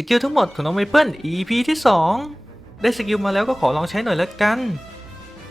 สกิลทั้งหมดของน้องเมเปิล EP ที่ 2 ได้สกิลมาแล้วก็ขอลองใช้หน่อยละกัน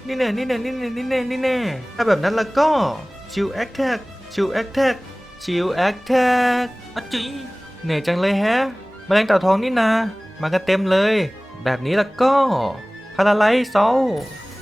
นี่แน่นี่แน่นี่แน่นี่แน่นี่แน่ถ้าแบบนั้นแล้วก็ชิวแอคแท็กชิวแอคแท็กชิวแอคแท็กอะจีเหนื่อยจังเลยแฮะแมลงเต่าทองนี่นา มากันเต็มเลย แบบนี้แล้วก็พาราไลซ์เซา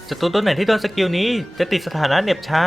ศัตรูตัวไหนที่โดนสกิลนี้จะติดสถานะเหน็บชา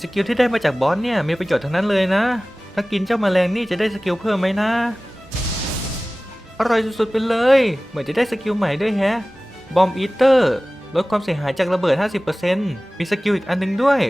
สกิลที่ได้มาจากบอสเนี่ยมีประโยชน์ทั้งนั้นเลยนะ ถ้ากินเจ้าแมลงนี่จะได้สกิลเพิ่มไหมนะ อร่อยสุดๆไปเลย เหมือนจะได้สกิลใหม่ด้วยแฮะ บอมอีเตอร์ ลดความเสียหายจากระเบิด 50%มีสกิลอีกอันหนึงด้วย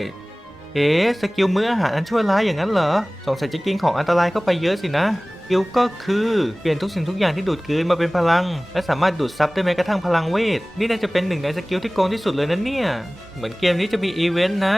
เอ๊ะสกิลมื้ออาหารอันชั่วร้ายอย่างนั้นเหรอ สงสัยจะกินของอันตรายเข้าไปเยอะสินะสกิลก็คือเปลี่ยนทุกสิ่งทุกอย่างที่ดูดกลืนมาเป็นพลัง และสามารถดูดซับได้แม้กระทั่งพลังเวท นี่น่าจะเป็นหนึ่งในสกิลที่โกงที่สุดเลยนะเนี่ย เหมือนเกมนี้จะมีอีเวนต์นะ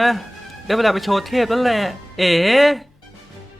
ได้เวลาไปโชว์เทพแล้วแหละ เอ๋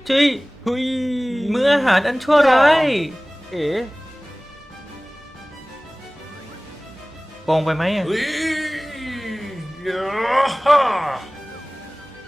จุ้ยหุยมื้ออาหารอันชั่วร้าย เอ๋ กงไปไหมอะเฮ้ยยาฮ่า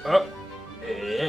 เอ๊ะเอ๋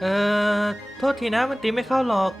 เอ่อโทษทีนะมันตีไม่เข้าหรอก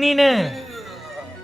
นี่แน่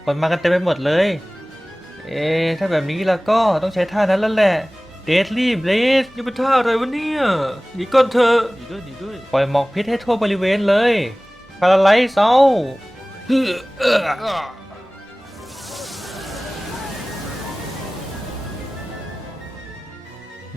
คนมากันเต็มไปหมดเลย เอ๊ะถ้าแบบนี้แล้วก็ต้องใช้ท่านั้นแล้วแหละ เดดลี่เบลสนี่เป็นท่าอะไรวะเนี่ยหนีก่อนเถอะดีด้วยดีด้วยปล่อยหมอกพิษให้ทั่วบริเวณเลยพาราไลซ์เซา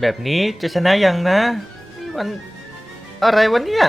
แบบนี้จะชนะยังนะนี่มันอะไรวะเนี่ย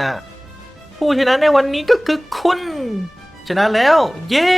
ผู้ชนะในวันนี้ก็คือคุณ ชนะแล้ว เย้